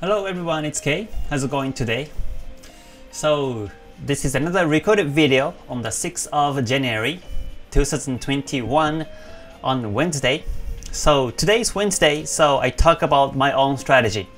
Hello everyone, it's Kei. How's it going today? So this is another recorded video on the 6th of January 2021 on Wednesday. So today is Wednesday, so I talk about my own strategy.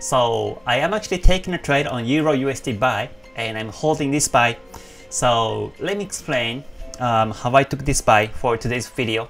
So I am actually taking a trade on Euro USD buy and I'm holding this buy. So let me explain um, how I took this buy for today's video.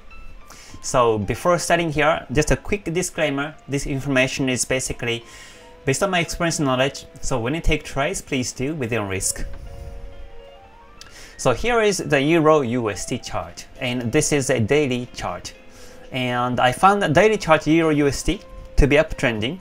So before starting here, just a quick disclaimer. This information is basically Based on my experience and knowledge, so when you take trades, please do within risk. So here is the Euro USD chart, and this is a daily chart. And I found the daily chart Euro USD to be uptrending,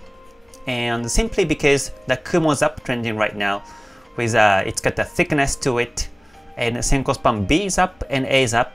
and simply because the Kumo is uptrending right now, with uh, it's got the thickness to it, and Senko span B is up and A is up,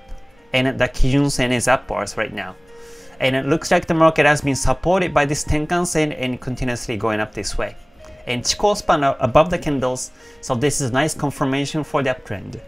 and the Kijun Sen is upwards right now and it looks like the market has been supported by this Tenkan Sen and continuously going up this way. And Chikou span above the candles, so this is nice confirmation for the uptrend.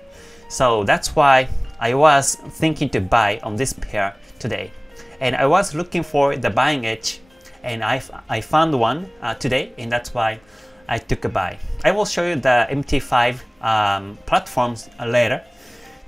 So that's why I was thinking to buy on this pair today. And I was looking for the buying edge and I, I found one uh, today and that's why I took a buy. I will show you the MT5 um, platforms later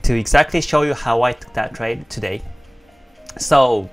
to exactly show you how I took that trade today. So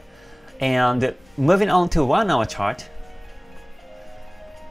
and moving on to one hour chart,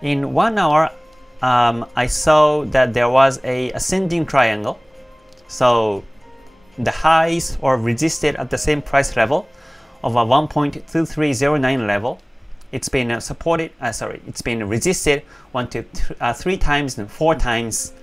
in one hour, um, I saw that there was a ascending triangle. So the highs or resisted at the same price level of a 1.2309 level. It's been supported, uh, sorry, it's been resisted one to th uh, three times and four times.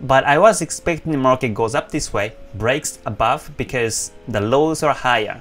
But I was expecting the market goes up this way, breaks above because the lows are higher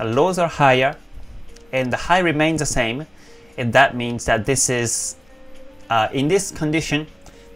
the lows are higher and the high remains the same and that means that this is uh, in this condition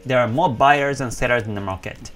there are more buyers than sellers in the market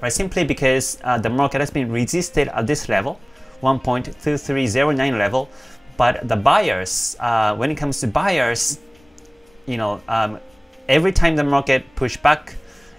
right? Simply because uh, the market has been resisted at this level 1.2309 level but the buyers uh, when it comes to buyers you know um, every time the market push back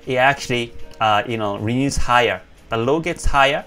it actually uh, you know renews higher. The low gets higher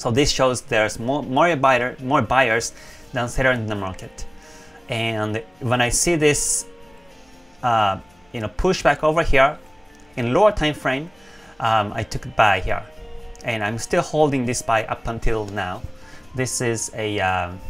so this shows there's more, more, buyer, more buyers than sellers in the market. And when I see this uh, you know, pushback over here in lower time frame, um, I took buy here. And I'm still holding this buy up until now. This is a, um,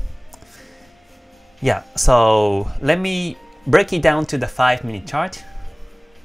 yeah, so let me break it down to the 5 minute chart.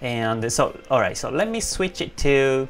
And so, alright, so let me switch it to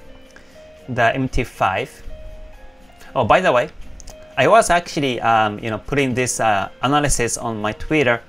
the MT5 Oh, by the way, I was actually um, you know putting this uh, analysis on my Twitter.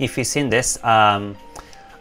If you've seen this, um,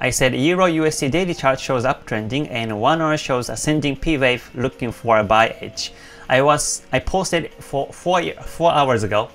I said Euro USD daily chart shows uptrending and one hour shows ascending P wave looking for a buy edge. I was I posted for four four hours ago.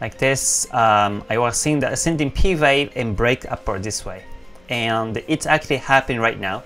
Like this, um, I was seeing the ascending P wave and break upward this way, and it's actually happening right now.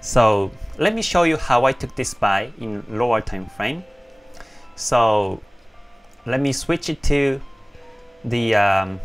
So let me show you how I took this buy in lower time frame. So let me switch it to the um,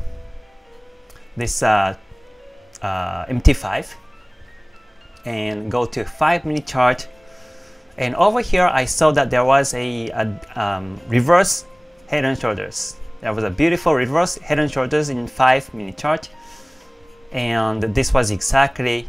this uh, uh, MT5 and go to 5 minute chart. And over here I saw that there was a, a um, reverse head and shoulders. There was a beautiful reverse head and shoulders in 5 minute chart. And this was exactly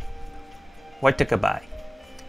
what took a buy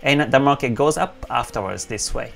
and the market goes up afterwards this way.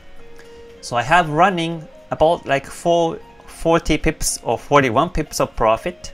So I have running about like 4, 40 pips or 41 pips of profit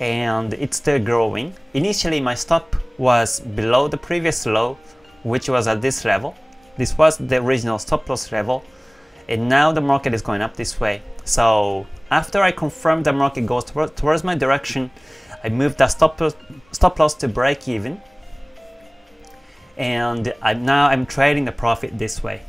and it's still growing. Initially my stop was below the previous low which was at this level. This was the original stop loss level and now the market is going up this way. So after I confirm the market goes towards my direction, I move the stop stop loss to break even and I, now I'm trading the profit this way.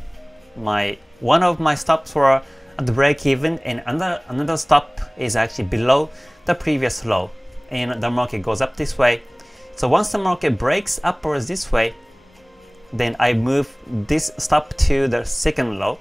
My One of my stops were at the break even and another, another stop is actually below the previous low and the market goes up this way. So once the market breaks upwards this way, then I move this stop to the second low,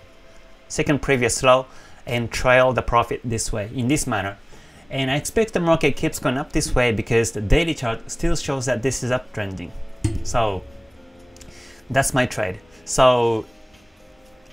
second previous low and trail the profit this way in this manner. And I expect the market keeps going up this way because the daily chart still shows that this is uptrending. So that's my trade. So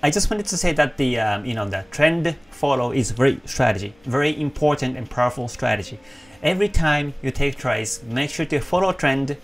I just wanted to say that the um, you know the trend follow is very strategy, very important and powerful strategy. every time you take trades, make sure to follow trend,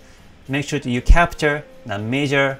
make sure to you capture the major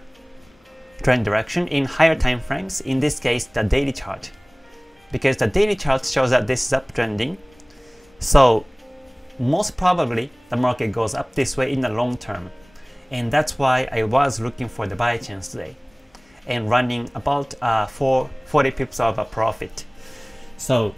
trend direction in higher time frames, in this case the daily chart. Because the daily chart shows that this is uptrending, so most probably the market goes up this way in the long term. And that's why I was looking for the buy chance today and running about uh, 40 pips of a profit. So,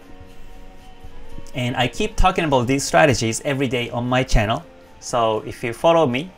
and I keep talking about these strategies every day on my channel. So if you follow me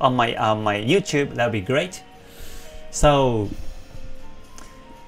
on my on my YouTube, that'd be great. So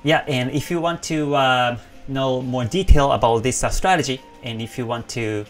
yeah, and if you want to uh, know more detail about this uh, strategy, and if you want to,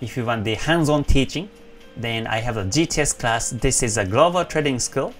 if you want the hands-on teaching, then I have a GTS class. This is a global trading school,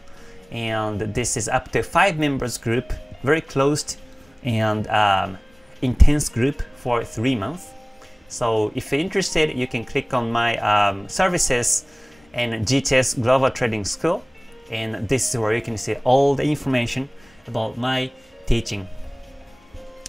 and this is up to five members group, very closed and um, intense group for three months. So if you're interested, you can click on my um, services and GTS Global Trading School. And this is where you can see all the information about my teaching.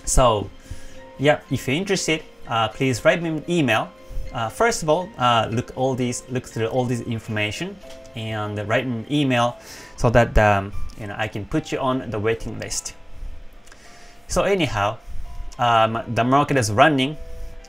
So yeah, if you're interested, uh, please write me an email. Uh, first of all, uh, look all these, look through all this information and write an email so that um, you know I can put you on the waiting list. So anyhow, um, the market is running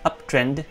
uptrend,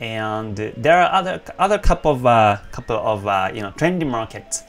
and there are other other couple of uh, couple of uh, you know trendy markets.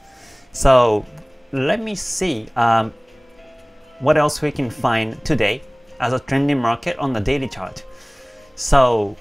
So let me see um, what else we can find today as a trending market on the daily chart. So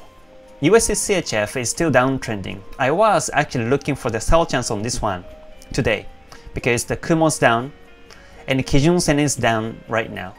USD CHF is still downtrending. I was actually looking for the sell chance on this one today because the Kumo's down and Kijun Sen is down right now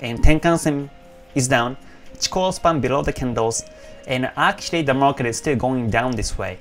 and Tenkan Sen is down, Chikou span below the candles and actually the market is still going down this way.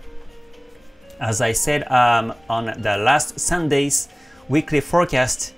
As I said um, on the last Sunday's weekly forecast,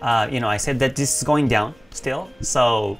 uh, you know, I said that this is going down still. So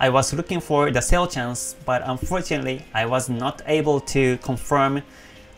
I was looking for the sell chance, but unfortunately, I was not able to confirm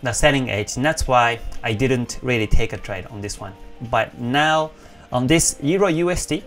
the selling edge. And that's why I didn't really take a trade on this one. But now on this Euro USD,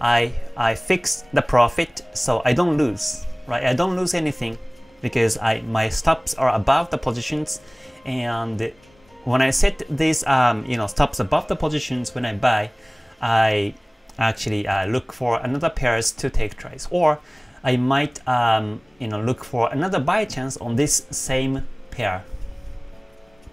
I, I fixed the profit so I don't lose, right? I don't lose anything because I my stops are above the positions and when I set these um, you know stops above the positions when I buy, I actually uh, look for another pairs to take trades or I might um, you know look for another buy chance on this same pair.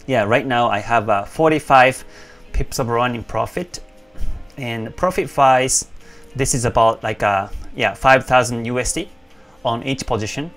Yeah, right now I have uh, 45 pips of running profit. And profit wise this is about like a uh, yeah 5000 USD on each position.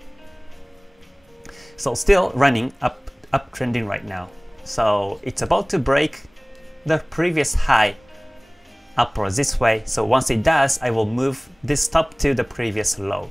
So still running up uptrending right now. So it's about to break the previous high upwards this way. So once it does, I will move this top to the previous low.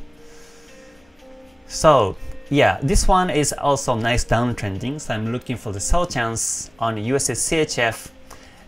So yeah, this one is also nice downtrending. So I'm looking for the sell chance on USD CHF.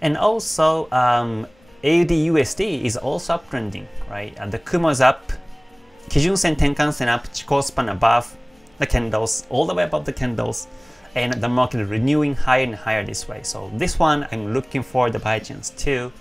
And also um, is also uptrending, right? And the Kumo is up, Kijun Sen Tenkan Sen up, Chikou above the candles, all the way above the candles and the market renewing higher and higher this way. So this one I'm looking for the buy chance too.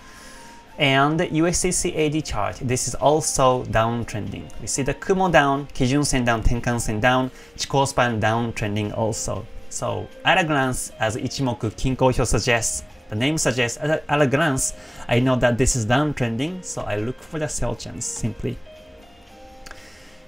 And USD CAD chart, this is also downtrending. We see the Kumo down, Kijun Sen down, Tenkan Sen down, Chikou span downtrending also. So at a glance, as Ichimoku Kinko Hyo suggests, the name suggests at a, at a glance, I know that this is downtrending, so I look for the sell chance simply.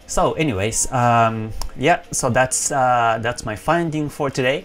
So anyways, um, yeah, so that's uh, that's my finding for today.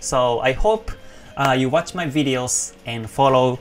So I hope uh, you watch my videos and follow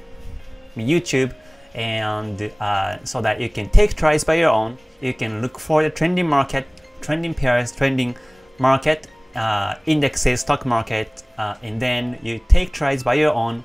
YouTube and uh, so that you can take tries by your own. You can look for the trending market, trending pairs, trending market, uh, indexes, stock market, uh, and then you take tries by your own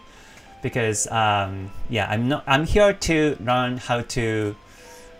because um, yeah, I'm not I'm here to learn how to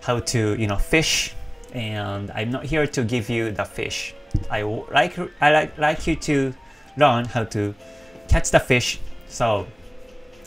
how to you know fish and I'm not here to give you the fish. I like I like, like you to learn how to catch the fish. So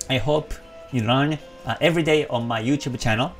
I hope you learn uh, every day on my YouTube channel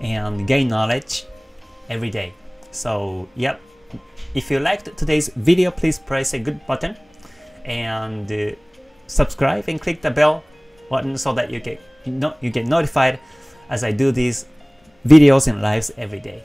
and gain knowledge every day. So yep, if you liked today's video, please press a good button and uh, subscribe and click the bell button so that you get you, know, you get notified as I do these videos and lives every day.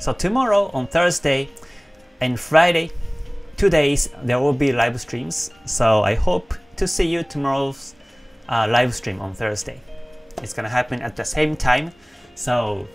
So tomorrow on Thursday and Friday, two days there will be live streams. So I hope to see you tomorrow's uh, live stream on Thursday. It's gonna happen at the same time. So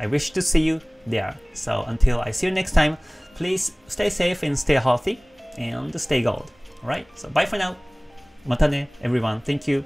I wish to see you there. So until I see you next time, please stay safe and stay healthy and stay gold. Alright, so bye for now. Matane, everyone. Thank you.